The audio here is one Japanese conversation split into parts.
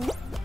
you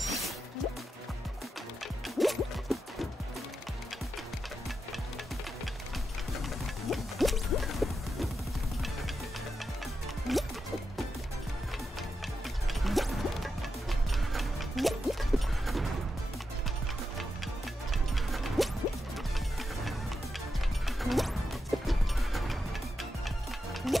Yep.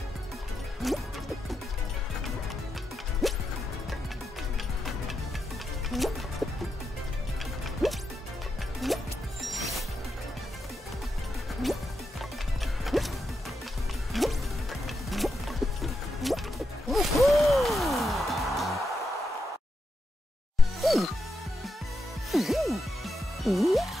呜